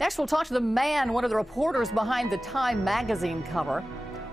Next, we'll talk to the man, one of the reporters behind the Time magazine cover,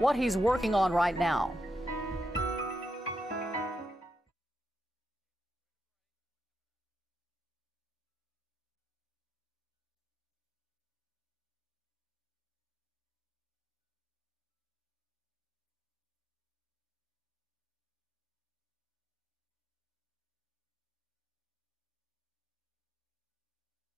what he's working on right now.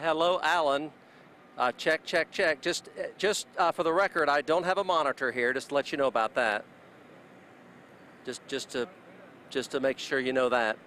Hello, Alan. Uh, check, check, check. Just, just uh, for the record, I don't have a monitor here. Just to let you know about that. Just, just to, just to make sure you know that.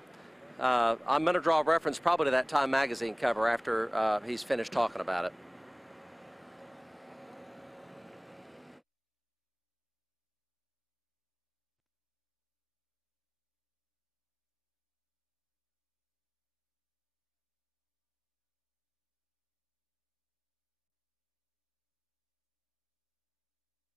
Uh, I'm going to draw a reference probably to that Time magazine cover after uh, he's finished talking about it.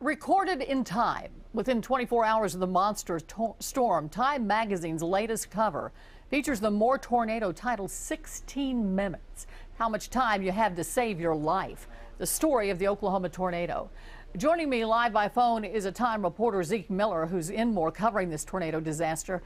Recorded in time, within 24 hours of the monster storm, Time magazine's latest cover features the Moore tornado titled 16 Minutes. How much time you have to save your life. The story of the Oklahoma tornado. Joining me live by phone is a Time reporter, Zeke Miller, who's in Moore covering this tornado disaster.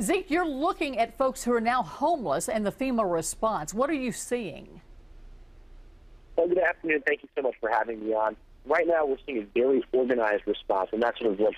Zeke, you're looking at folks who are now homeless and the FEMA response. What are you seeing? Well, good afternoon. Thank you so much for having me on right now we're seeing a very organized response, and that's sort of what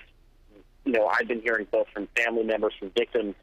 you know I've been hearing both from family members, from victims,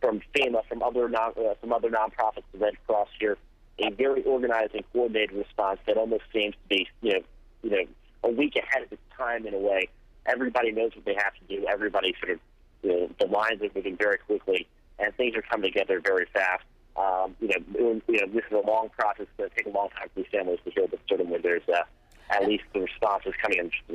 from FEMA, from other non, uh, from other nonprofits, the Red Cross here. A very organized and coordinated response that almost seems to be you know you know a week ahead of its time in a way. Everybody knows what they have to do. Everybody sort of you know, the lines are moving very quickly, and things are coming together very fast. Um, you know, you know, this is a long process. It's going to take a long time for these families to heal, but certainly there's uh, at least the response is coming in the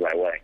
right way.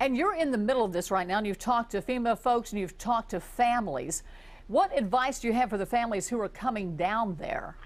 And you're in the middle of this right now, and you've talked to FEMA folks and you've talked to families. What advice do you have for the families who are coming down there?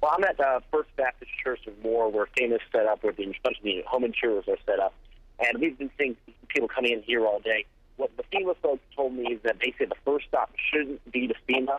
Well, I'm at uh, First Baptist Church of Moore, where FEMA set up, where the, bunch of the home insurers are set up. And we've been seeing people coming in here all day. What the FEMA folks told me is that they said the first stop shouldn't be to FEMA.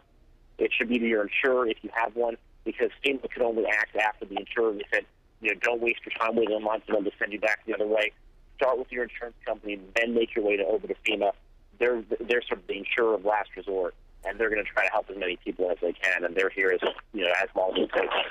It should be to your insurer if you have one, because FEMA could only act after the insurer. They said you know, don't waste your time waiting online for them to send you back the other way. Start with your insurance company, then make your way to over to FEMA. They're they're sort of the insurer of last resort, and they're going to try to help as many people as they can, and they're here as you know as long as they can.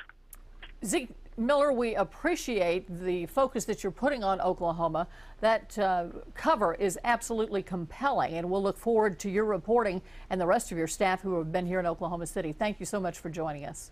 Zeke Miller, we appreciate the focus that you're putting on Oklahoma. That uh, cover is absolutely compelling, and we'll look forward to your reporting and the rest of your staff who have been here in Oklahoma City. Thank you so much for joining us.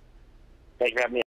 Thank you for having me.